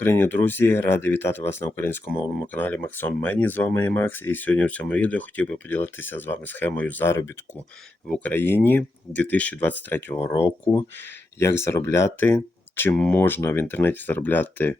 Україні, друзі! Радий вітати вас на українськомовному каналі Максон Мені. З вами є Макс. І сьогодні в цьому відео хотів би поділитися з вами схемою заробітку в Україні 2023 року. Як заробляти, чи можна в інтернеті заробляти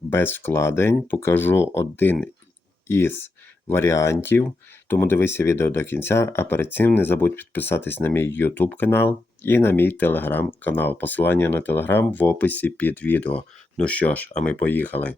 без вкладень. Покажу один із варіантів. Тому дивися відео до кінця. А перед цим не забудь підписатись на мій YouTube канал і на мій телеграм канал. Посилання на телеграм в описі під відео. Ну що ж, а ми поїхали.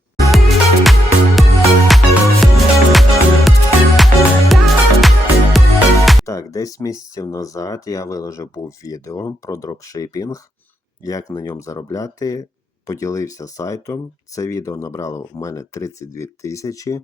Так, десь місяців назад я виложив був відео про дропшипінг, як на ньому заробляти. Поділився сайтом. Це відео набрало в мене 32 тисячі.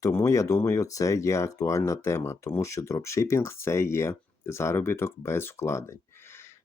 Тому я думаю, це є актуальна тема, тому що дропшипінг це є заробіток без вкладень.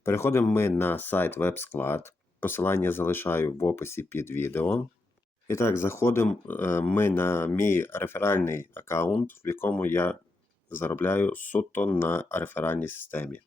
Переходимо ми на сайт WebSклад. Посилання залишаю в описі під відео. І так, заходимо е, ми на мій реферальний аккаунт, в якому я заробляю суто на реферальній системі.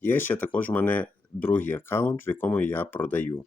Є ще також в мене другий аккаунт, в якому я продаю.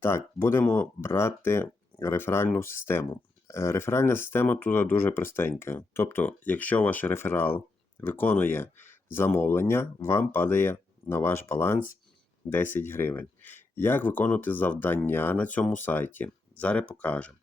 Так, будемо брати реферальну систему. Е, Реферальна система тут дуже простенька. Тобто, якщо ваш реферал виконує замовлення, вам падає на ваш баланс 10 гривень. Як виконувати завдання на цьому сайті? Зараз покажемо.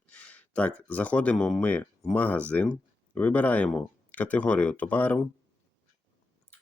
Так, заходимо ми в магазин, вибираємо категорію товару.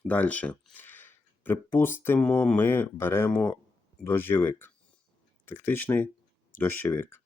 Далі. Припустимо, ми беремо дощовик. Тактичний дощовик.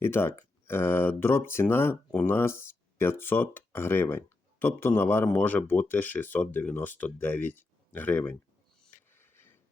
І так, е, дроп ціна у нас 500 гривень. Тобто навар може бути 699 гривень.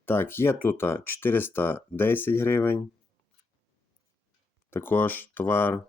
Так, є тут 410 гривень. Також товар.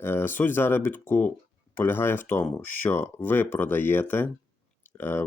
Е, Суть заробітку полягає в тому, що ви продаєте, е,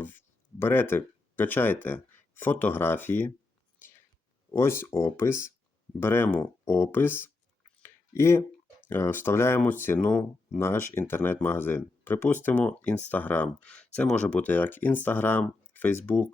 берете, качаєте фотографії. Ось опис. Беремо опис і е, вставляємо ціну в наш інтернет-магазин. Припустимо, Instagram. Це може бути як Instagram, Facebook,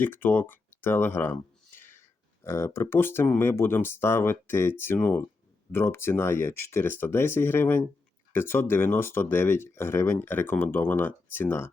TikTok, Telegram. Е, Припустимо, ми будемо ставити ціну. Дроп ціна є 410 гривень, 599 гривень рекомендована ціна.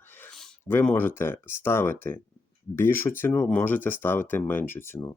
Ви можете ставити більшу ціну, можете ставити меншу ціну.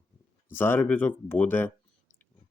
Заробіток буде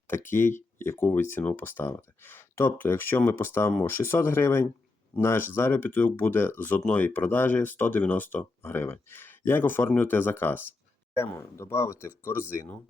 такий, яку ви ціну поставите. Тобто, якщо ми поставимо 600 гривень, наш заробіток буде з одної продажі 190 гривень. Як оформлювати заказ? Тему додати в корзину.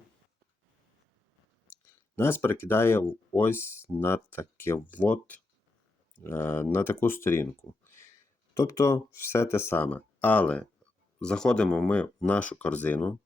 Нас перекидає ось на таке вот, е, на таку сторінку. Тобто все те саме. Але заходимо ми в нашу корзину.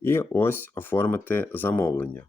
І ось оформити замовлення.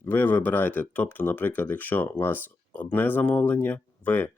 Ви вибираєте, тобто, наприклад, якщо у вас одне замовлення, ви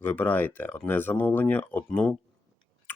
вибираєте одне замовлення, одну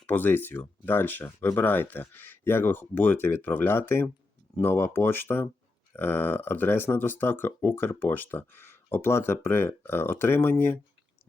позицію. Далі вибираєте, як ви будете відправляти, нова почта, е, адресна доставка, Укрпошта. Оплата при е, отриманні,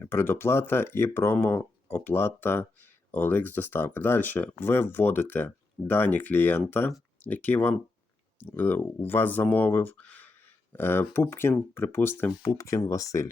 предоплата і промооплата OLX доставка. Далі ви вводите дані клієнта, який вам е, у вас замовив. Пупкін, припустимо, Пупкін Василь.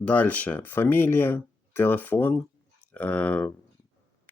Далі фамілія, телефон. Е,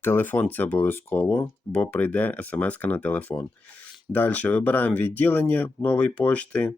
Телефон це обов'язково, бо прийде смс на телефон. Далі вибираємо відділення нової пошти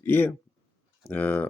і е,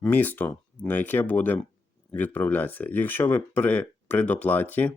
місто, на яке буде відправлятися. Якщо ви при предоплаті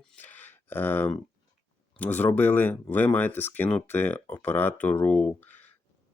е, зробили, ви маєте скинути оператору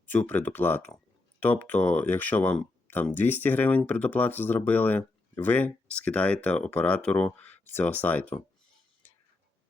цю предоплату. Тобто, якщо вам там 200 гривень предоплату зробили, ви скидаєте оператору цього сайту.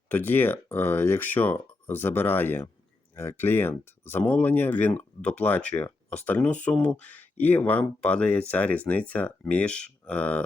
Тоді, е, якщо забирає е, клієнт замовлення, він доплачує остальну суму, і вам падає ця різниця між е,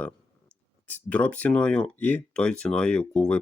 дроп ціною і тою ціною, яку ви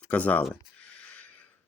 вказали.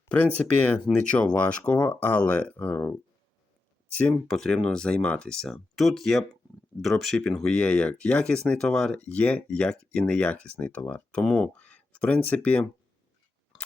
В принципі, нічого важкого, але цим потрібно займатися. Тут є дропшипінгу є як якісний товар, є як і неякісний товар. Тому, в принципі,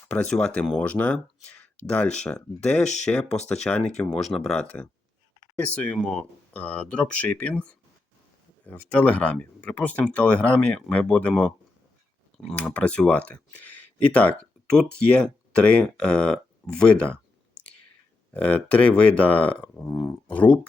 працювати можна. Далі, де ще постачальників можна брати? Вписуємо е, дропшипінг в Телеграмі. Припустимо, в Телеграмі ми будемо працювати. І так, тут є три е, вида. Е, три вида груп,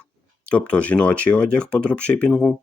тобто жіночий одяг по дропшипінгу,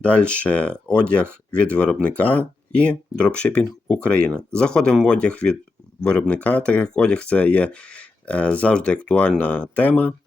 далі одяг від виробника і дропшипінг Україна. Заходимо в одяг від виробника, так як одяг це є е, завжди актуальна тема,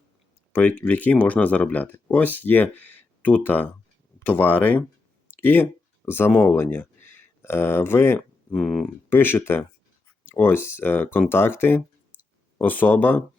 в якій можна заробляти. Ось є тут товари і замовлення. Е, Ви пишете ось контакти, особа,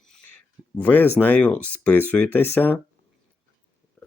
ви з нею списуєтеся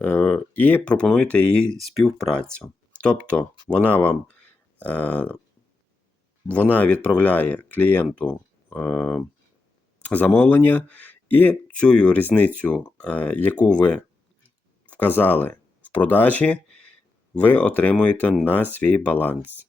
е, і пропонуєте їй співпрацю. Тобто вона вам е, вона відправляє клієнту е, замовлення, і цю різницю, яку ви вказали в продажі, ви отримуєте на свій баланс.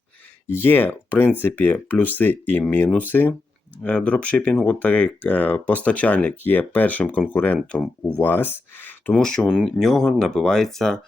Є, в принципі, плюси і мінуси дропшипінгу, так як е, постачальник є першим конкурентом у вас, тому що у нього набивається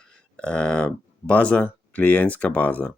е, база, клієнтська база.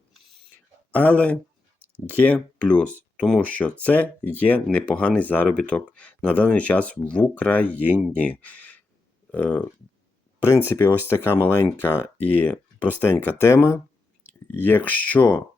Але є плюс, тому що це є непоганий заробіток на даний час в Україні. Е, В принципі, ось така маленька і простенька тема. Якщо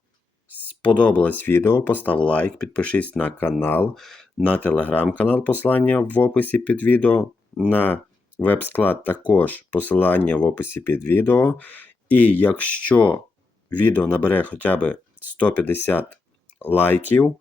сподобалось відео, постав лайк, підпишись на канал, на телеграм-канал, посилання в описі під відео, на веб-склад також посилання в описі під відео. І якщо відео набере хоча б 150 лайків,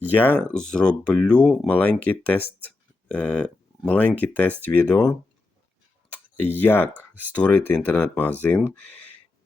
я зроблю маленький тест, е, маленький тест відео, як створити інтернет-магазин,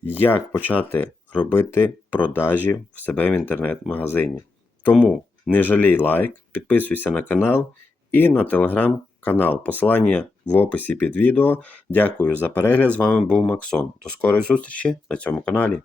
як почати робити продажі в себе в інтернет-магазині. Тому не жалій лайк, підписуйся на канал і на телеграм-канал. Посилання в описі під відео. Дякую за перегляд. З вами був Максон. До скорої зустрічі на цьому каналі.